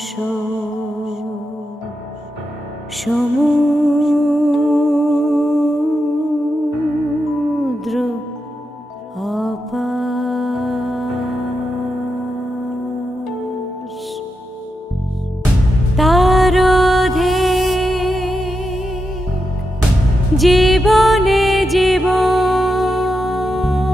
手，守墓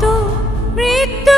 তো মৃত্যু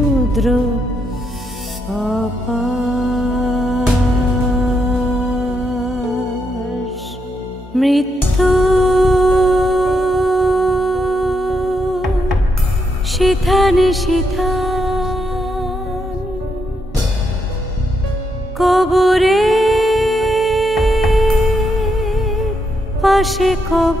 আকাশে কব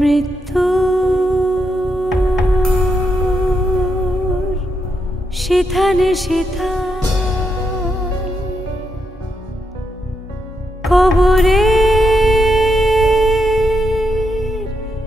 মৃত্যু। শিথানে শিথা কবরে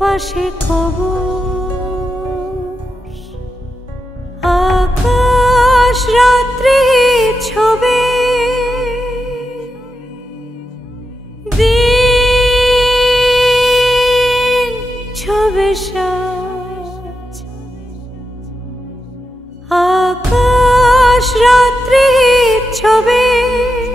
পাশে কব আকাশ রাত্রি ছবি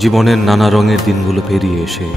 জীবনের নানা রঙের দিনগুলো পেরিয়ে এসে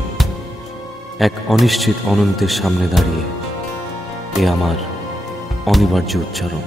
এক অনিশ্চিত অনন্তের সামনে দাঁড়িয়ে এ আমার অনিবার্য উচ্চারণ।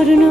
স্বর্ণ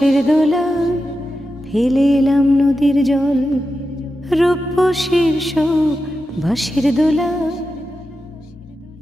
আকাশের দোলা ফেলে এলাম নদীর জল, রূপ শীর্ষ বাঁশের দোলা।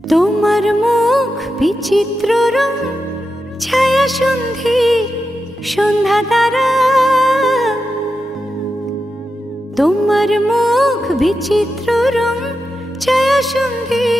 তোমার মুখ বিচিত্র রং, ছায়া সন্ধি, সন্ধ্যা তারা। তোমার মুখ বিচিত্র রং, ছায়া সন্ধি,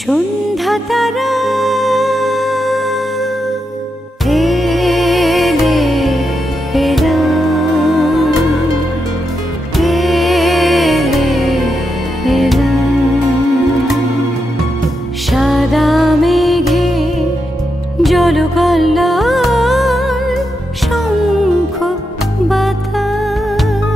সন্ধ্যা তারা।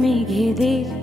me ghee dee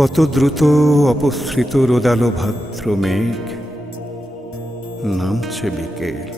কত দ্রুত অপসৃত রোদালো ভাদ্র মেঘ। নামছে বিকেল,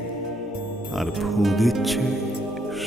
আর ফু দিচ্ছে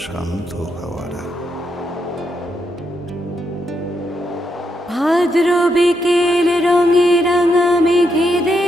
শান্ত হাওয়ারা। ভাদ্র বিকেল রঙে রাঙা মেঘেদে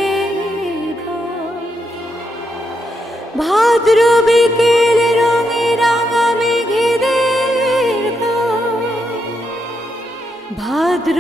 ভাদ্র বিকেল রঙে রাঙা মেঘেদের ভাদ্র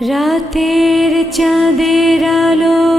রাতের চাঁদের আলো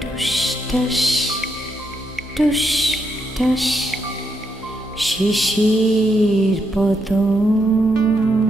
টুসটাস টুসটাস শিশির পতন।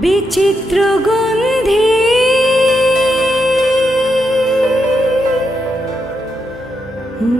বিচিত্র গন্ধে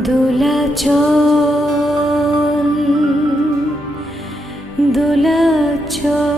দোলাচ দোলাচল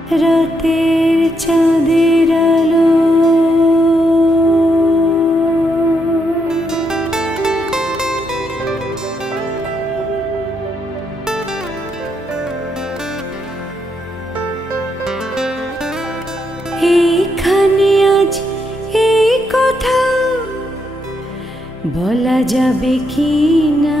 যাবে কি না?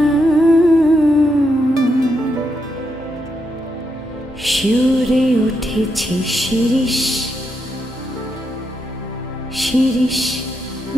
শিউরে উঠেছে শিরিষ শিরিষ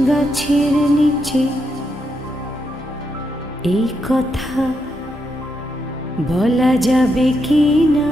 গাছের নিচে। এই কথা বলা যাবে কি না?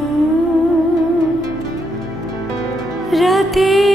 রাতে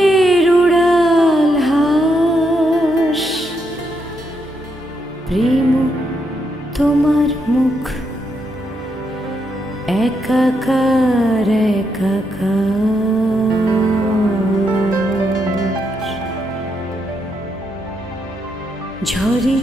ঝরে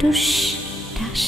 টুস টাস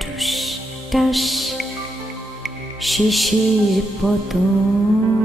টুস টাস শিশির পতন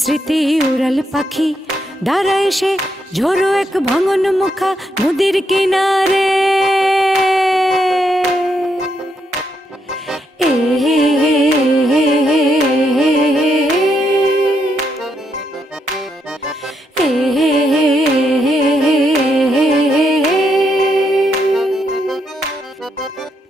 স্মৃতি উড়াল পাখি দাঁড়ায় সে ঝোরো এক ভাঙন মুখা নদীর কিনারে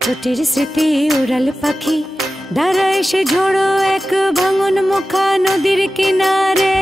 ছোটির স্মৃতি উড়াল পাখি দাঁড়া এসে ঝোড়ো এক ভাঙন মুখা নদীর কিনারে।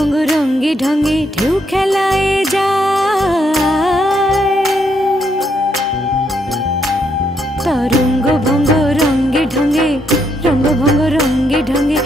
রঙ্গ ভঙ্গ রঙ্গে ঢঙ্গে ঢেউ খেলায় যায় তরঙ্গ ভঙ্গ রঙ্গে ঢঙ্গে রঙ্গ ভঙ্গ রঙ্গে ঢঙ্গে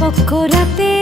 পক্ষ রাতে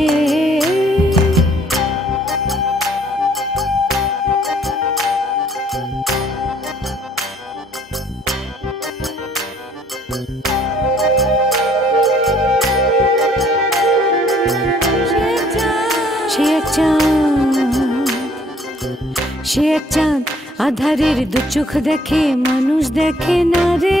চোখ দেখে, মানুষ দেখে না রে।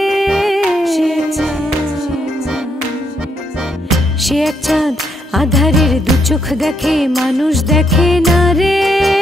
সে এক চাঁদ, আধারের দু চোখ দেখে, মানুষ দেখে না রে।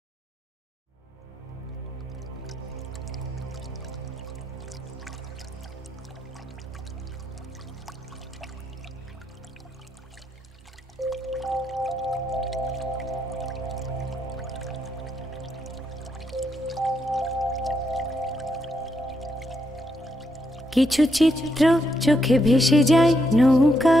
কিছু চিত্র চোখে ভেসে যায় নৌকা।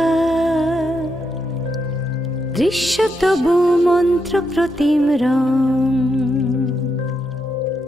দৃশ্য তবু মন্ত্র প্রতিম রং।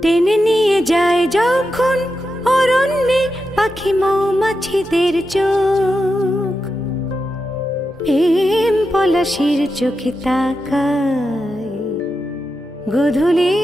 টেনে নিয়ে যায় যখন অরণ্যে পাখি মৌমাছিদের চোখ। প্রেম পলাশির চোখে তাকায় গধূলি।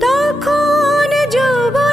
তখন যৌবনে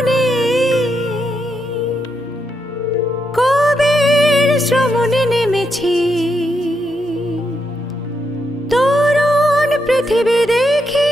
পৃথিবী দেখি।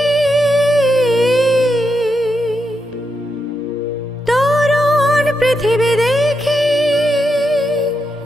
তরুণ পৃথিবী দেখি।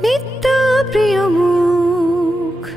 নিত্য প্রিয় মুখ।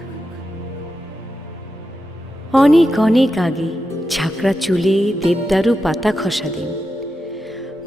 অনেক অনেক আগে ঝাঁকড়া চুলে দেবদারু পাতা খসা দিন।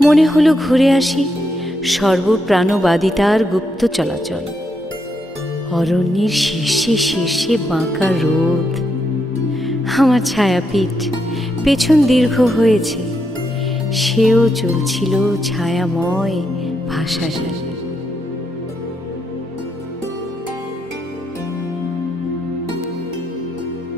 মনে হলো ঘুরে আসি সর্বপ্রাণবাদিতার গুপ্ত চলাচল। অরণ্যের শীর্ষে শীর্ষে বাঁকা রোদ। আমার ছায়াপীঠ পেছন দীর্ঘ হয়েছে। সেও চলছিল ছায়াময় ভাষায়।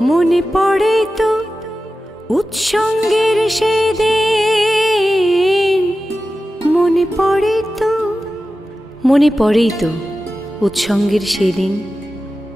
মনে পড়ে তো উৎসঙ্গের সেদিন। মনে পড়ে তো মনে পড়েই তো উৎসঙ্গের সেদিন।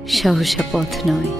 সহসা পথ নয়।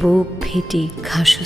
বুক ফেটে ঘাসু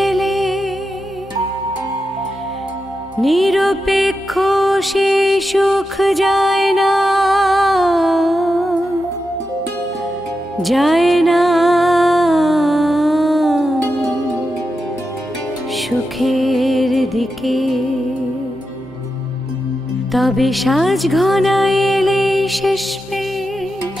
সাজ ঘনা এলে শেষমেশ।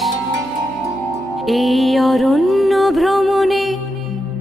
এই অরণ্য ভ্রমণে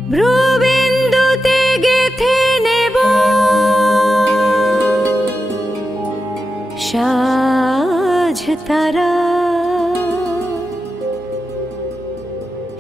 ভ্রবিন্দুতে গেথে নেব। সাজ তারা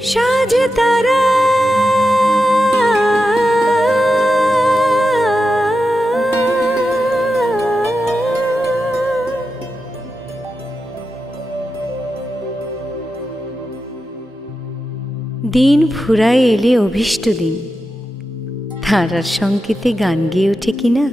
সাজ তারা। দিন ফুরায় এলে অভীষ্ট দিন। তারার সংকেতে গান গেয়ে ওঠে কিনা?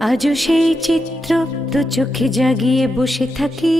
আজও সেই চিত্র তো চোখে জাগিয়ে বসে থাকি।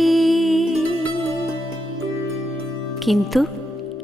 কিন্তু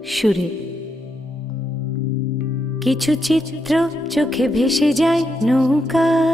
সুরে কিছু চিত্র চোখে ভেসে যায় নৌকা।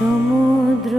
সমুদ্র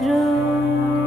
त्र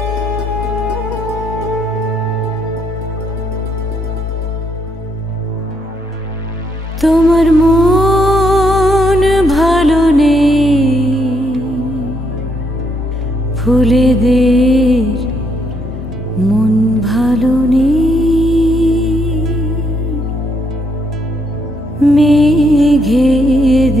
মেঘেদের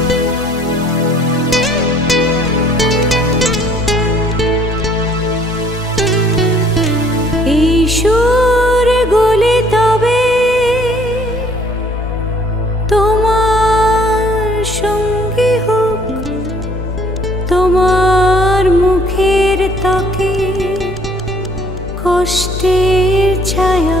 কষ্টের ছায়া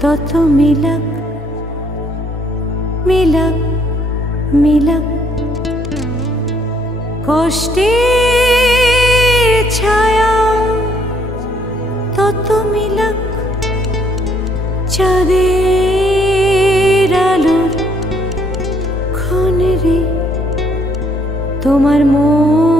তত মিলাক মিলাক মিলাক। কষ্টের ছায়া তত মিলাক চাঁদের আলোর তোমার মন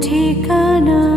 ঠিকানায়।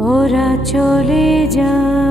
ওরা চলে যায়।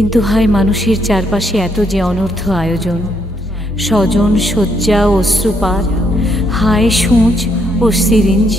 কিন্তু হয় মানুষের চারপাশে এত যে অনর্থ আয়োজন। স্বজন, শয্যা, অশ্রুপাত, হায় সূচ ও সিরিঞ্জ,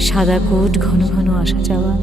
সাদা কোট ঘন ঘন আসা যাওয়া,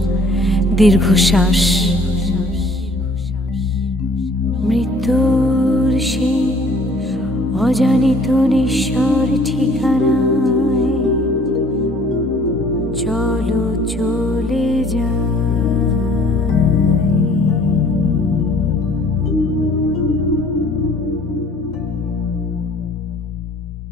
দীর্ঘশ্বাস।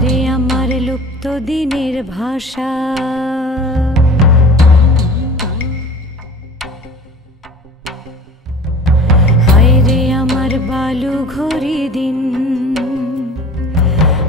হায়রে আমার লুপ্ত দিনের ভাষা। হায়রে আমার বালু ঘড়ি দিন।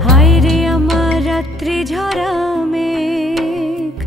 হায়রে আমার রাত্রি ঝরা মেঘ।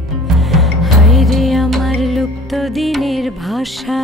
হায়রে আমার লুপ্ত দিনের ভাষা।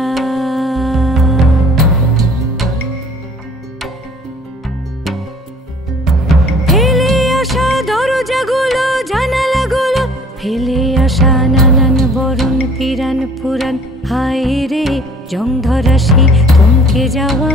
পিরান পুরান হায় রে জং ধরাসি থমকে যাওয়া।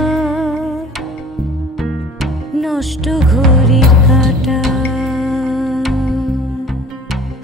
নষ্ট ঘড়ির কাটা।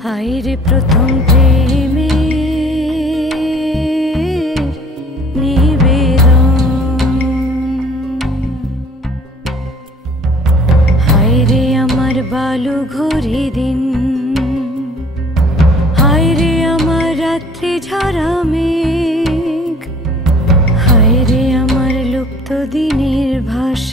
হায় রে প্রথম প্রেমে আমার বালু ঘড়ি দিন।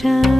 ভাষা